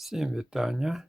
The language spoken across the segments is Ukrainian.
Всім вітання.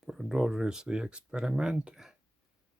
Продовжую свої експерименти.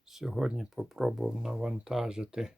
Сьогодні попробував навантажити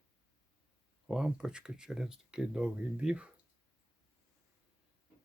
лампочки через такий довгий біф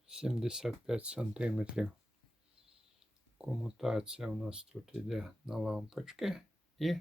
75 см. Комутація у нас тут йде на лампочки і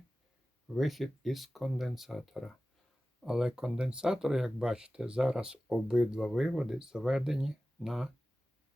вихід із конденсатора. Але конденсатор, як бачите, зараз обидва виводи заведені на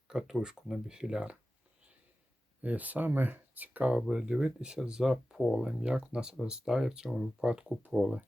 катушку на біфіляр. І саме цікаво буде дивитися за полем, як в нас ростає в цьому випадку поле.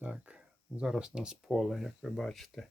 Так, зараз у нас поле, як ви бачите,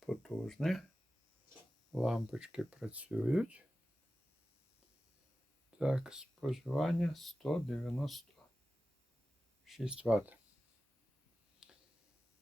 потужне. Лампочки працюють. Так, споживання 196 Вт.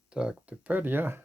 Так, тепер я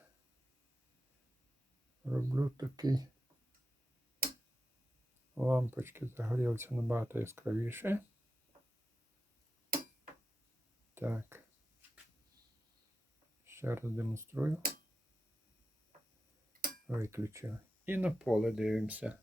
роблю такий лампочки загорілися набагато яскравіше. Так. Ще раз демонструю. Виключили. І на поле дивимося.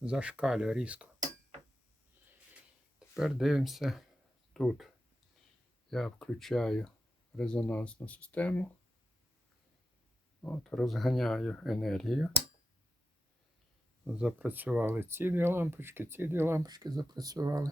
Зашкалює різко. Тепер дивимося тут. Я включаю резонансну систему. От, розганяю енергію. Запрацювали ці дві лампочки, ці дві лампочки запрацювали.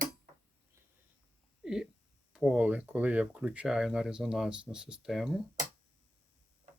І поле, коли я включаю на резонансну систему,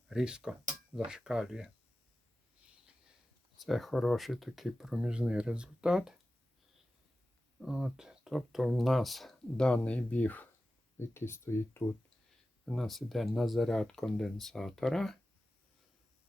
різко зашкалює. Це хороший такий проміжний результат. От, Тобто в нас даний біф, який стоїть тут, у нас йде на заряд конденсатора,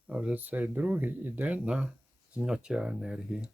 а вже цей другий йде на зняття енергії.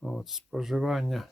От, Споживання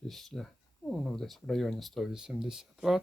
після, ну, десь в районі 180 Вт.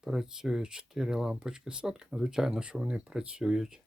Працює 4 лампочки сотки. Звичайно, що вони працюють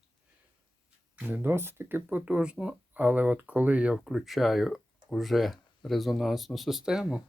не досить таки потужно, але от коли я включаю вже резонансну систему,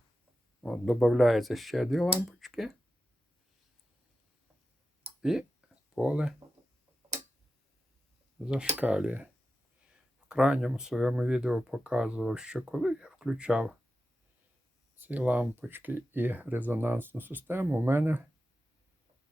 от, додається ще дві лампочки і поле зашкалює. В крайньому своєму відео показував, що коли я включав ці лампочки і резонансну систему, у мене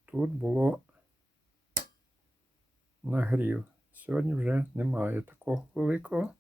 тут було нагрів. Сьогодні вже немає такого великого.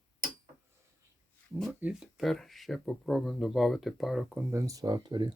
Ну і тепер ще попробуємо додати пару конденсаторів.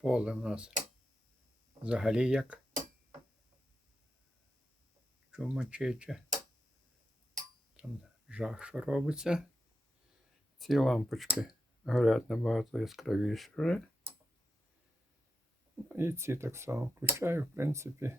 Поле в нас взагалі як чумачече. Там жах, що робиться. Ці лампочки горять набагато яскравіше вже. Ну, І ці так само включаю, в принципі,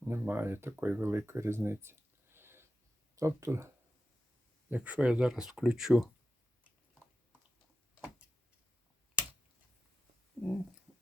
немає такої великої різниці. Тобто, якщо я зараз включу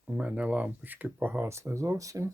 У мене лампочки погасли зовсім.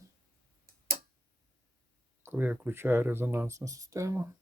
Коли я включаю резонансну систему,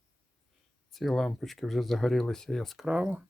ці лампочки вже загорілися яскраво,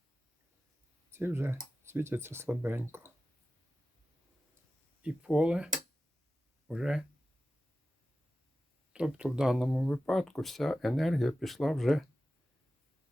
ці вже світяться слабенько. І поле вже, тобто в даному випадку вся енергія пішла вже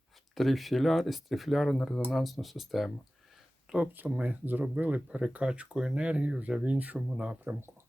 в трифіляр із трифіляру на резонансну систему. Тобто ми зробили перекачку енергії вже в іншому напрямку.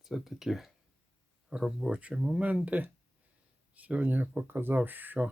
Це такі робочі моменти. Сьогодні я показав, що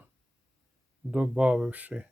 додавши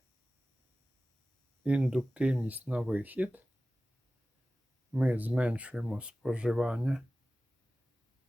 індуктивність на вихід, ми зменшуємо споживання,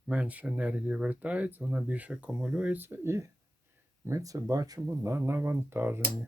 менше енергії вертається, вона більше акумулюється і ми це бачимо на навантаженні.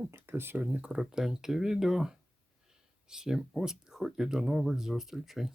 Ось таке сьогодні коротеньке відео. Всім успіху і до нових зустрічей!